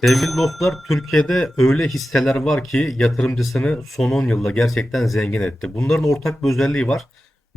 Sevgili dostlar, Türkiye'de öyle hisseler var ki yatırımcısını son 10 yılda gerçekten zengin etti. Bunların ortak bir özelliği var.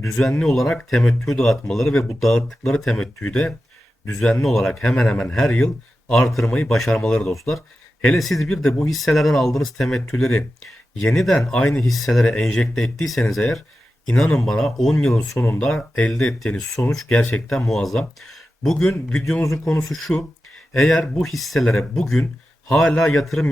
Düzenli olarak temettü dağıtmaları ve bu dağıttıkları temettüyü de düzenli olarak hemen hemen her yıl artırmayı başarmaları dostlar. Hele siz bir de bu hisselerden aldığınız temettüleri yeniden aynı hisselere enjekte ettiyseniz eğer inanın bana 10 yılın sonunda elde ettiğiniz sonuç gerçekten muazzam. Bugün videomuzun konusu şu. Eğer bu hisselere bugün hala yatırım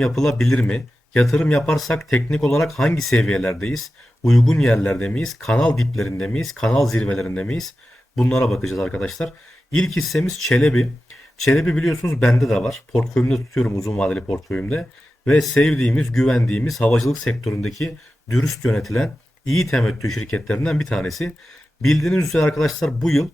yapılabilir mi? Yatırım yaparsak teknik olarak hangi seviyelerdeyiz? Uygun yerlerde miyiz? Kanal diplerinde miyiz? Kanal zirvelerinde miyiz? Bunlara bakacağız arkadaşlar. İlk hissemiz Çelebi. Çelebi biliyorsunuz bende de var. Portföyümde tutuyorum uzun vadeli portföyümde. Ve sevdiğimiz, güvendiğimiz havacılık sektöründeki dürüst yönetilen iyi temettü şirketlerinden bir tanesi. Bildiğiniz üzere arkadaşlar bu yıl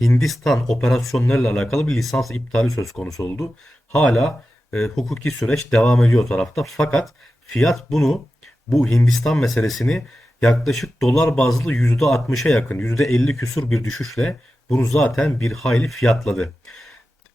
Hindistan operasyonlarıyla alakalı bir lisans iptali söz konusu oldu. Hala e, hukuki süreç devam ediyor tarafta. Fakat fiyat bunu bu Hindistan meselesini yaklaşık dolar bazlı %60'a yakın %50 küsur bir düşüşle bunu zaten bir hayli fiyatladı.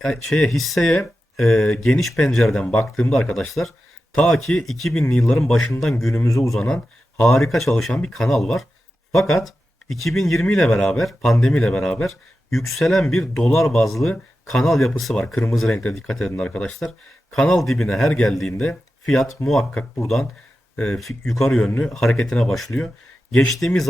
E, şeye hisseye e, geniş pencereden baktığımda arkadaşlar ta ki 2000'li yılların başından günümüze uzanan harika çalışan bir kanal var. Fakat 2020 ile beraber pandemiyle beraber yükselen bir dolar bazlı kanal yapısı var. Kırmızı renkte dikkat edin arkadaşlar. Kanal dibine her geldiğinde fiyat muhakkak buradan e, yukarı yönlü hareketine başlıyor. Geçtiğimiz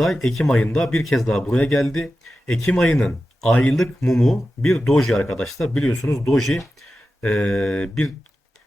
ay Ekim ayında bir kez daha buraya geldi. Ekim ayının aylık mumu bir doji arkadaşlar. Biliyorsunuz doji e, bir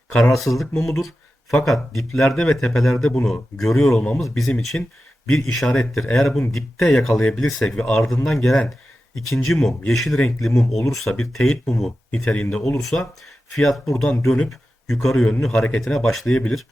kararsızlık mumudur. Fakat diplerde ve tepelerde bunu görüyor olmamız bizim için bir işarettir. Eğer bunu dipte yakalayabilirsek ve ardından gelen ikinci mum, yeşil renkli mum olursa, bir teyit mumu niteliğinde olursa fiyat buradan dönüp yukarı yönlü hareketine başlayabilir.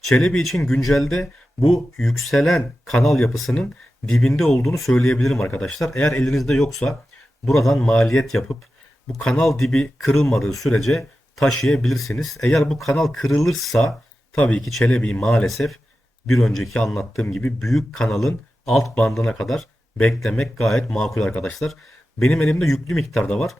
Çelebi için güncelde bu yükselen kanal yapısının dibinde olduğunu söyleyebilirim arkadaşlar. Eğer elinizde yoksa buradan maliyet yapıp bu kanal dibi kırılmadığı sürece taşıyabilirsiniz. Eğer bu kanal kırılırsa tabii ki Çelebi maalesef bir önceki anlattığım gibi büyük kanalın alt bandına kadar beklemek gayet makul arkadaşlar. Benim elimde yüklü miktarda var.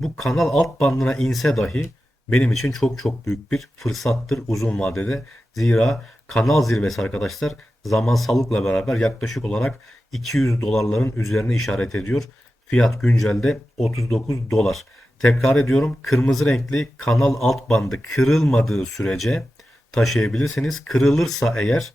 Bu kanal alt bandına inse dahi benim için çok çok büyük bir fırsattır uzun vadede. Zira kanal zirvesi arkadaşlar zamansallıkla beraber yaklaşık olarak 200 dolarların üzerine işaret ediyor. Fiyat güncelde 39 dolar. Tekrar ediyorum kırmızı renkli kanal alt bandı kırılmadığı sürece taşıyabilirsiniz. Kırılırsa eğer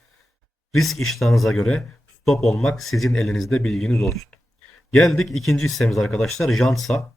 risk iştahınıza göre stop olmak sizin elinizde bilginiz olsun. Geldik ikinci hissemiz arkadaşlar Jansa.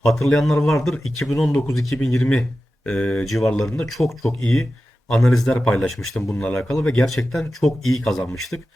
Hatırlayanlar vardır 2019-2020 e, civarlarında çok çok iyi analizler paylaşmıştım bununla alakalı ve gerçekten çok iyi kazanmıştık.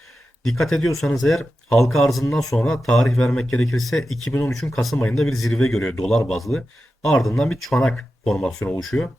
Dikkat ediyorsanız eğer halka arzından sonra tarih vermek gerekirse 2013'ün Kasım ayında bir zirve görüyor dolar bazlı. Ardından bir çanak formasyonu oluşuyor.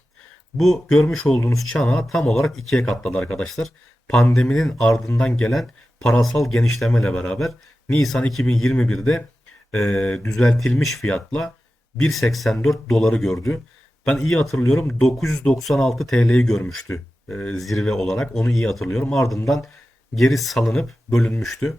Bu görmüş olduğunuz çanağı tam olarak ikiye katladı arkadaşlar. Pandeminin ardından gelen parasal genişlemeyle beraber Nisan 2021'de e, düzeltilmiş fiyatla 1.84 doları gördü. Ben iyi hatırlıyorum 996 TL'yi görmüştü e, zirve olarak. Onu iyi hatırlıyorum. Ardından geri salınıp bölünmüştü.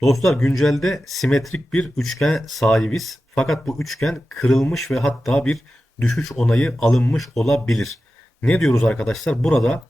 Dostlar güncelde simetrik bir üçgen sahibiz. Fakat bu üçgen kırılmış ve hatta bir düşüş onayı alınmış olabilir. Ne diyoruz arkadaşlar? Burada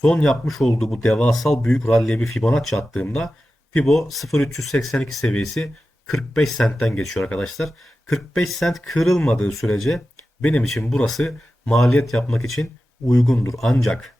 son yapmış olduğu bu devasal büyük ralliye bir Fibonacci attığımda Fibo 0.382 seviyesi 45 sentten geçiyor arkadaşlar. 45 sent kırılmadığı sürece benim için burası maliyet yapmak için uygundur. Ancak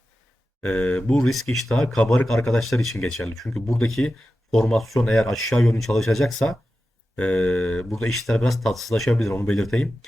e, bu risk iştahı kabarık arkadaşlar için geçerli. Çünkü buradaki formasyon eğer aşağı yönlü çalışacaksa e, burada işler biraz tatsızlaşabilir onu belirteyim.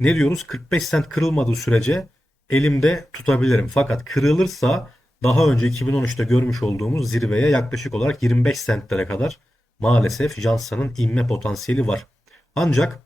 Ne diyoruz? 45 sent kırılmadığı sürece elimde tutabilirim. Fakat kırılırsa daha önce 2013'te görmüş olduğumuz zirveye yaklaşık olarak 25 sentlere kadar maalesef Jansa'nın inme potansiyeli var. Ancak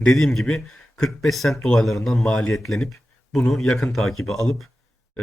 dediğim gibi 45 sent dolaylarından maliyetlenip bunu yakın takibe alıp e,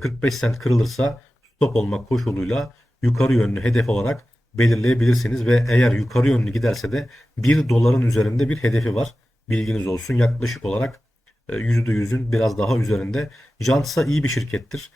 45 sent kırılırsa stop olmak koşuluyla yukarı yönlü hedef olarak belirleyebilirsiniz ve eğer yukarı yönlü giderse de 1 doların üzerinde bir hedefi var. Bilginiz olsun. Yaklaşık olarak e, %100'ün biraz daha üzerinde. Jantsa iyi bir şirkettir.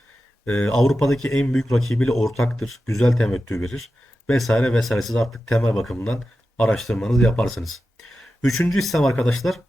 E, Avrupa'daki en büyük rakibiyle ortaktır. Güzel temettü verir. Vesaire vesaire. Siz artık temel bakımından araştırmanızı yaparsınız. Üçüncü hissem arkadaşlar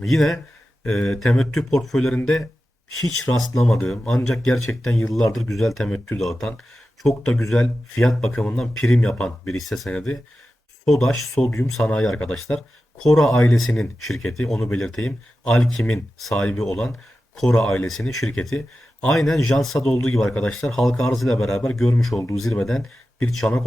yine e, temettü portföylerinde hiç rastlamadığım ancak gerçekten yıllardır güzel temettü dağıtan, çok da güzel fiyat bakımından prim yapan bir hisse senedi. Sodaş Sodyum Sanayi arkadaşlar. Kora ailesinin şirketi onu belirteyim. Alkim'in sahibi olan Kora ailesinin şirketi. Aynen Jansa'da olduğu gibi arkadaşlar halka arzıyla beraber görmüş olduğu zirveden bir çanak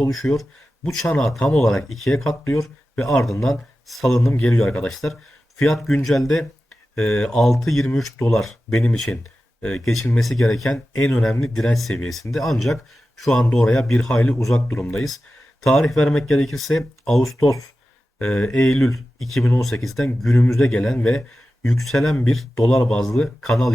oluşuyor. Bu çanağı tam olarak ikiye katlıyor ve ardından salınım geliyor arkadaşlar. Fiyat güncelde e, 6.23 dolar benim için e, geçilmesi gereken en önemli direnç seviyesinde. Ancak şu anda oraya bir hayli uzak durumdayız. Tarih vermek gerekirse Ağustos, e, Eylül 2018'den günümüze gelen ve yükselen bir dolar bazlı kanal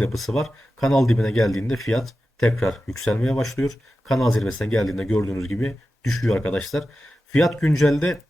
yapısı var. Kanal dibine geldiğinde fiyat tekrar yükselmeye başlıyor. Kanal zirvesine geldiğinde gördüğünüz gibi düşüyor arkadaşlar. Fiyat güncelde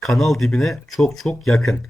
kanal dibine çok çok yakın.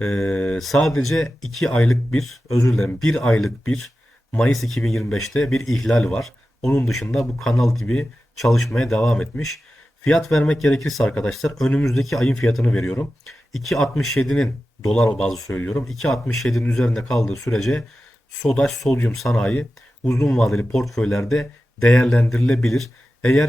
Ee, sadece 2 aylık bir özür dilerim 1 aylık bir Mayıs 2025'te bir ihlal var. Onun dışında bu kanal dibi çalışmaya devam etmiş. Fiyat vermek gerekirse arkadaşlar önümüzdeki ayın fiyatını veriyorum. 2.67'nin dolar bazı söylüyorum. 2.67'nin üzerinde kaldığı sürece Sodaş Sodyum Sanayi uzun vadeli portföylerde değerlendirilebilir. Eğer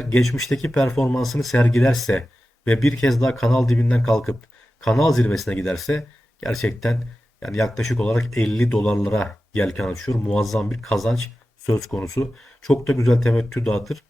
geçmişteki performansını sergilerse ve bir kez daha kanal dibinden kalkıp kanal zirvesine giderse gerçekten yani yaklaşık olarak 50 dolarlara yelken açıyor. Muazzam bir kazanç söz konusu. Çok da güzel temettü dağıtır.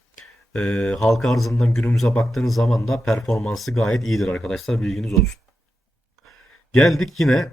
Ee, halka arzından günümüze baktığınız zaman da performansı gayet iyidir arkadaşlar bilginiz olsun. Geldik yine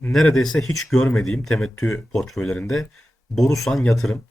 neredeyse hiç görmediğim temettü portföylerinde Borusan Yatırım.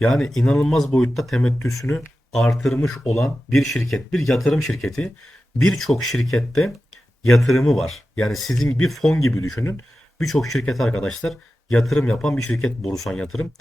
Yani inanılmaz boyutta temettüsünü artırmış olan bir şirket, bir yatırım şirketi. Birçok şirkette yatırımı var. Yani sizin bir fon gibi düşünün. Birçok şirket arkadaşlar yatırım yapan bir şirket Borusan Yatırım.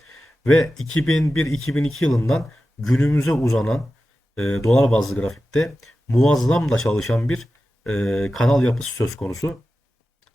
Ve 2001-2002 yılından günümüze uzanan e, dolar bazlı grafikte muazzam da çalışan bir e, kanal yapısı söz konusu.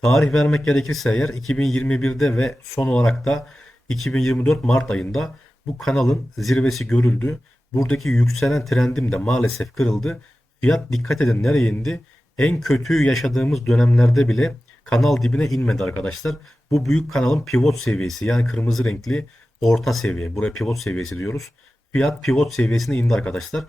Tarih vermek gerekirse eğer 2021'de ve son olarak da 2024 Mart ayında bu kanalın zirvesi görüldü. Buradaki yükselen trendim de maalesef kırıldı. Fiyat dikkat edin nereye indi? En kötü yaşadığımız dönemlerde bile kanal dibine inmedi arkadaşlar. Bu büyük kanalın pivot seviyesi yani kırmızı renkli orta seviye. Buraya pivot seviyesi diyoruz. Fiyat pivot seviyesine indi arkadaşlar.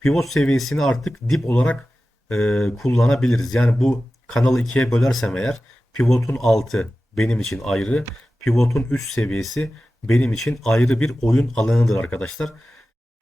Pivot seviyesini artık dip olarak e, kullanabiliriz. Yani bu kanalı ikiye bölersem eğer pivotun altı benim için ayrı. Pivotun üst seviyesi benim için ayrı bir oyun alanıdır arkadaşlar.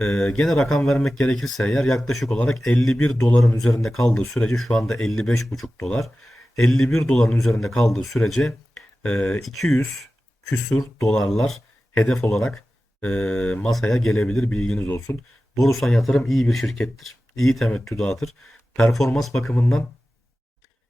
Ee, gene rakam vermek gerekirse eğer yaklaşık olarak 51 doların üzerinde kaldığı sürece şu anda 55,5 dolar. 51 doların üzerinde kaldığı sürece e, 200 küsur dolarlar hedef olarak e, masaya gelebilir bilginiz olsun. Borusan Yatırım iyi bir şirkettir. İyi temettü dağıtır. Performans bakımından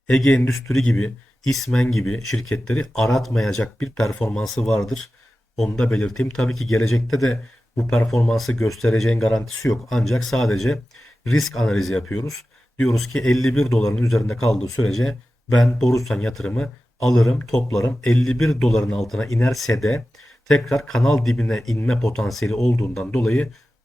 Ege Endüstri gibi, İsmen gibi şirketleri aratmayacak bir performansı vardır. Onu da belirteyim. Tabii ki gelecekte de bu performansı göstereceğin garantisi yok. Ancak sadece risk analizi yapıyoruz. Diyoruz ki 51 doların üzerinde kaldığı sürece ben Borusan yatırımı alırım, toplarım. 51 doların altına inerse de tekrar kanal dibine inme potansiyeli olduğundan dolayı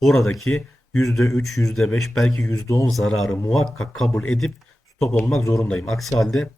oradaki %3, %5 belki %10 zararı muhakkak kabul edip stop olmak zorundayım. Aksi halde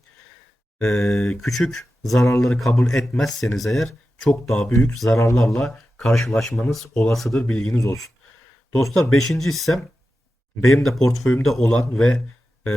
e, küçük zararları kabul etmezseniz eğer çok daha büyük zararlarla karşılaşmanız olasıdır bilginiz olsun. Dostlar 5. hissem benim de portföyümde olan ve e,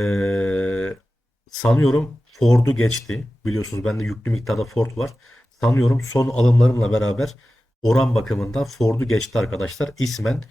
sanıyorum Ford'u geçti. Biliyorsunuz bende yüklü miktarda Ford var. Sanıyorum son alımlarımla beraber oran bakımından Ford'u geçti arkadaşlar. İsmen.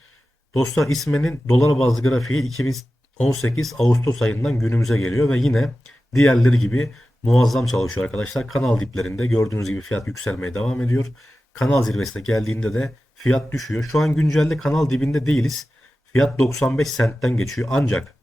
Dostlar İsmen'in dolar bazlı grafiği 2018 Ağustos ayından günümüze geliyor ve yine diğerleri gibi muazzam çalışıyor arkadaşlar. Kanal diplerinde gördüğünüz gibi fiyat yükselmeye devam ediyor. Kanal zirvesine geldiğinde de fiyat düşüyor. Şu an güncelde kanal dibinde değiliz. Fiyat 95 centten geçiyor. Ancak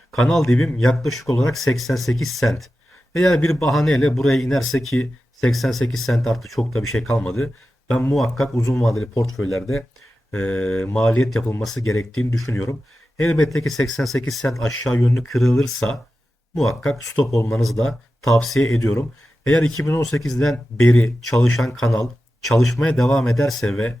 kanal dibim yaklaşık olarak 88 cent. Eğer bir bahaneyle buraya inerse ki 88 cent artı çok da bir şey kalmadı. Ben muhakkak uzun vadeli portföylerde e, maliyet yapılması gerektiğini düşünüyorum. Elbette ki 88 cent aşağı yönlü kırılırsa muhakkak stop olmanızı da tavsiye ediyorum. Eğer 2018'den beri çalışan kanal çalışmaya devam ederse ve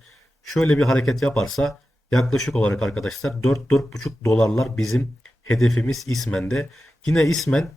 şöyle bir hareket yaparsa yaklaşık olarak arkadaşlar 4-4,5 dolarlar bizim hedefimiz İsmen'de. Yine İsmen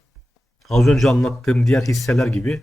az önce anlattığım diğer hisseler gibi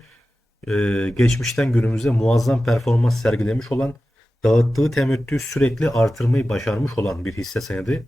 e, geçmişten günümüze muazzam performans sergilemiş olan, dağıttığı temettü sürekli artırmayı başarmış olan bir hisse senedi.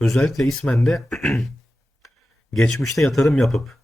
Özellikle ismen de geçmişte yatırım yapıp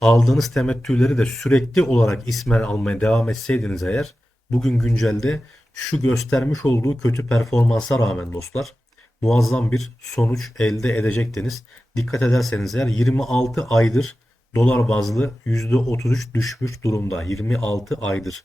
aldığınız temettüleri de sürekli olarak ismen almaya devam etseydiniz eğer bugün güncelde şu göstermiş olduğu kötü performansa rağmen dostlar muazzam bir sonuç elde edecektiniz. Dikkat ederseniz eğer 26 aydır dolar bazlı %33 düşmüş durumda. 26 aydır.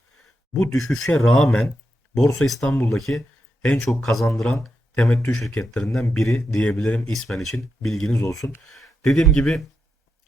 Bu düşüşe rağmen Borsa İstanbul'daki en çok kazandıran temettü şirketlerinden biri diyebilirim ismen için. Bilginiz olsun. Dediğim gibi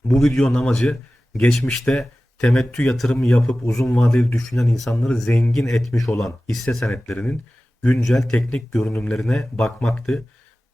bu videonun amacı geçmişte temettü yatırımı yapıp uzun vadeli düşünen insanları zengin etmiş olan hisse senetlerinin güncel teknik görünümlerine bakmaktı.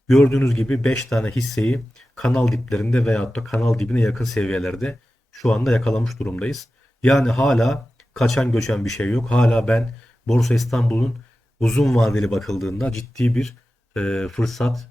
Gördüğünüz gibi 5 tane hisseyi kanal diplerinde veyahut da kanal dibine yakın seviyelerde şu anda yakalamış durumdayız. Yani hala kaçan göçen bir şey yok. Hala ben Borsa İstanbul'un uzun vadeli bakıldığında ciddi bir e, fırsat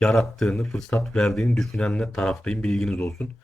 yarattığını, fırsat verdiğini düşünen taraftayım. Bilginiz olsun.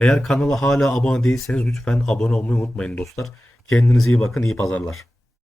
Eğer kanala hala abone değilseniz lütfen abone olmayı unutmayın dostlar. Kendinize iyi bakın, iyi pazarlar.